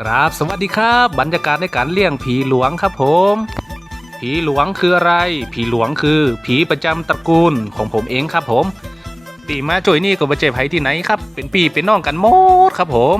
ครับสวัสดีครับ บรรยากาศในการเลี้ยงผีหลวงครับผม ผีหลวงคืออะไร ผีหลวงคือผีประจำตระกูลของผมเองครับผมตีมาจ่วยนี่ก็บ่เจ็บไผที่ไหนครับ เป็นพี่เป็นน้องกันหมดครับผม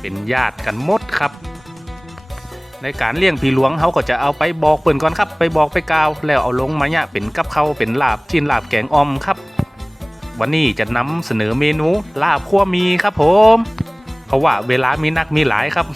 เป็นญาติกันหมดครับ ในการเลี้ยงผีหลวงเขาก็จะเอาไปบอกเปิ่นก่อนครับ ไปบอกไปกล่าวแล้วเอาลงมาเนี่ยเป็นกับเขาเป็นลาบจิ้นลาบแกงออมครับ วันนี้จะนำเสนอเมนูลาบคั่วมีครับผม ราะว่าเวลามีนักมีหลายครับ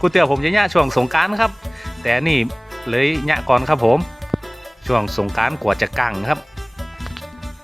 กูเตียวผมจะย่าช่วงสงการครับ แต่นี่เลยย่าก่อนครับผม ช่วงสงการกว่าจะกังครับ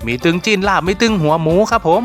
มีตึงจีนลาบม่ตึงหัวหมูครับผม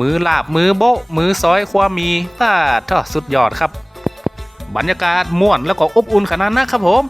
มือลาบมือโบะมือซอยความมีป้าทอสุดยอดครับ บรรยากาศม่วนแล้วก็อบอุ่นขนาดนั้นครับผม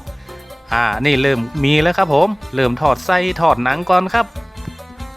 อ่านี่เริ่มมีแล้วครับผม เริ่มทอดไส้ทอดหนังก่อนครับ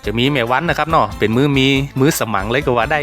จะมีแม่วันนะครับเนาะเป็นมือมีมือสมังเลยก็ว่าได้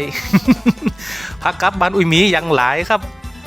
พักกับบ้านอุ้ยมียังหลายครับ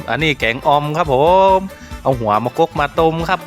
อันนี้แกงออมครับผม เอาหัวมากกมาต้มครับ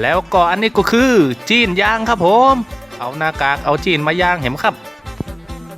แล้วก็อันนี้ก็คือจีนย่างครับผม เอาหน้ากากเอาจีนมาย่างเห็นครับ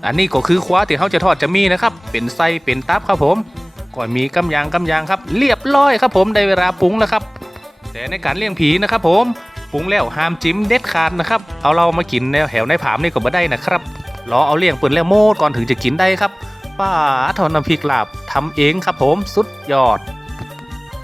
อันนี้ก็คือคว้าที่เขาจะทอดจะมีนะครับ เป็นไส้เป็นตับครับผมก็มีกำยางกำยางครับ เรียบร้อยครับผมได้เวลาปรุงแล้วครับ แต่ในการเลี้ยงผีนะครับผม ปรุงแล้วห้ามจิ้มเด็ดขาดนะครับ เอาเรามากินแนวแถวในผามนี่ก็บ่ได้นะครับ รอเอาเลี้ยงปืนแล้วโมดก่อนถึงจะกินได้ครับ ป้าทอน้ำพริกลาบทำเองครับผมสุดยอด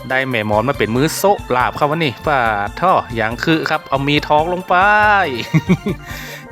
ได้แม่หมอนมาเป็นมื้อโซลาบครับวันนี้ป้าท่ออย่างคือครับเอามีท้องลงไป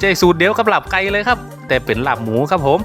ใจสูตรเดียวกับลาบไก่เลยครับ แต่เป็นลาบหมูครับผม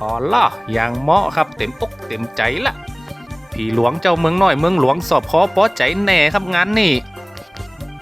อ๋อล่ะอย่างเหมาะครับเต็มอกเต็มใจละพี่หลวงเจ้าเมืองน้อยเมืองหลวงสอบคอปอใจแน่ครับงานนี่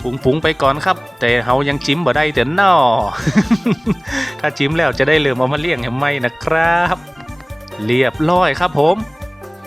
ปรุงปรุงๆไปก่อนครับ แต่เฮายังจิ้มบ่ได้แต่นอถ้าจิ้มแล้วจะได้เริ่มเอามาเลี้ยงให้ไหมนะครับ เรียบร้อยครับผม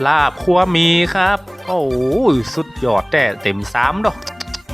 ลาบคัวมีครับ โอ้ยสุดยอดแต่เต็มสามดอก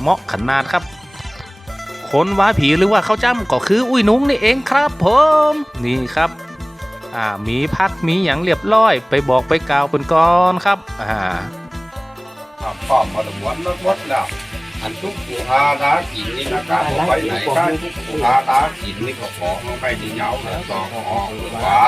เหมาะขนาดครับคนว่าผีหรือว่าเขาจ้ำก็คืออุ้ยนุ้งนี่เองครับผมนี่ครับอ่ามีพัดมีอย่างเรียบร้อย ไปบอกไปกล่าวเป็นก่อนครับอ่าทำป้อมมาถึงวันรถวัดแล้ว อันทุกผู้หาดากินนี่นะครับผมไปไหนก็ทุกผู้หาดากินนี่ก็ขอลงไปที่เหงาเหลือสองห้องหรือว่า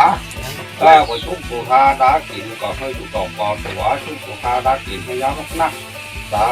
ถ้าคนทุกผู้หาดากินก็ให้ดูต่อก่อนตัวทุกผู้หาดากินให้เหงานักสา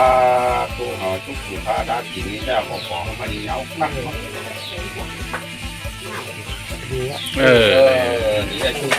ธุหอทุกผู้หาดากินนี่แล้วก็ขอให้เหงานักเอเอออนี่ได้ทุก